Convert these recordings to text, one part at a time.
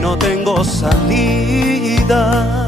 no tengo salida.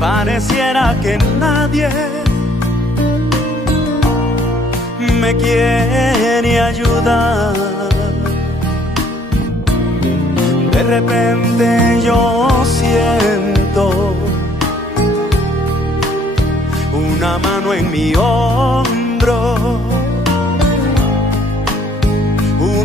Pareciera que nadie me quiere ayudar. De repente yo siento una mano en mi hombro,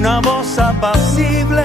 una voz apacible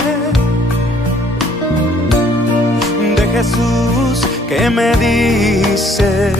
de Jesús que me dice,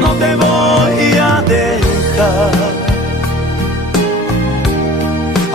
no te voy a dejar,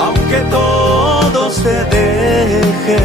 aunque todo se deje,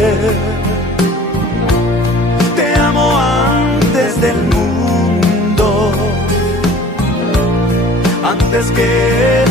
te amo antes del mundo, antes que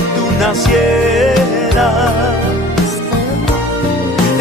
nacieras,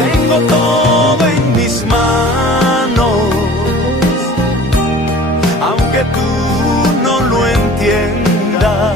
tengo todo en mis manos, aunque tú no lo entiendas,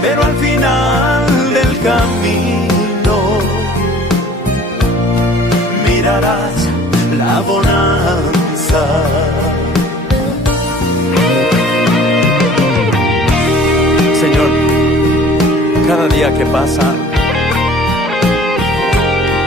pero al final del camino mirarás la bonanza. Cada día que pasa,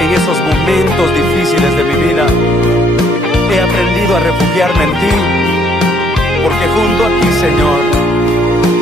en esos momentos difíciles de mi vida, he aprendido a refugiarme en ti, porque junto a ti, Señor,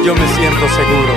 yo me siento seguro.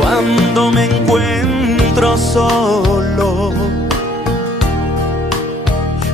Cuando me encuentro solo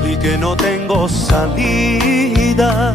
y que no tengo salida,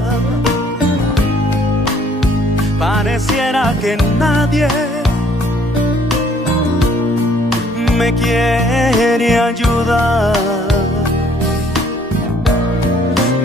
pareciera que nadie me quiere ayudar.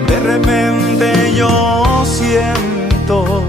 De repente yo siento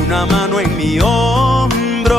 una mano en mi hombro,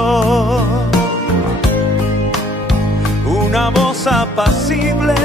una voz apacible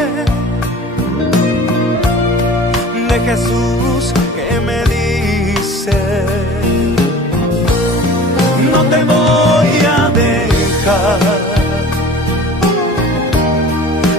de Jesús que me dice, no te voy a dejar,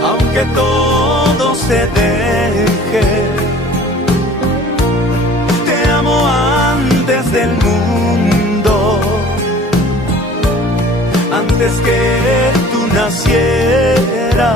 aunque todo se deje, te amo antes del mundo, antes que tú nacieras.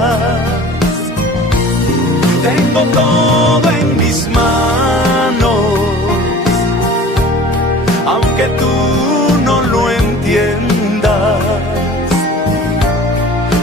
Tengo todo en mis manos, aunque tú no lo entiendas,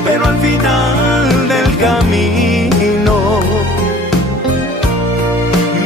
pero al final del camino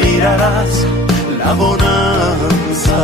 mirarás la bonanza.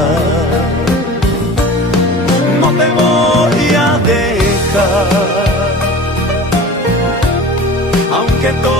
No te voy a dejar, aunque todos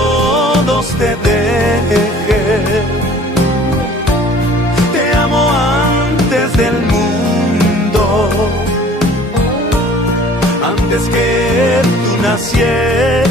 nacieras.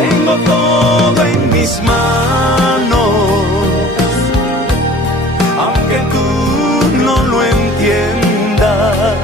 Tengo todo en mis manos, aunque tú no lo entiendas,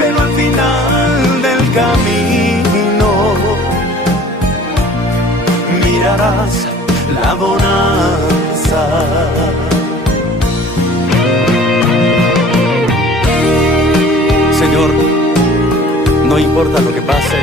pero al final del camino mirarás la bonanza. Señor, no importa lo que pase,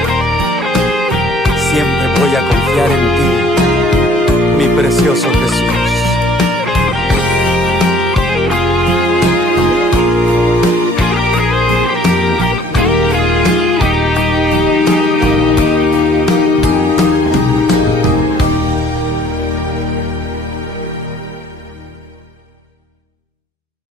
siempre voy a confiar en ti, mi precioso Jesús.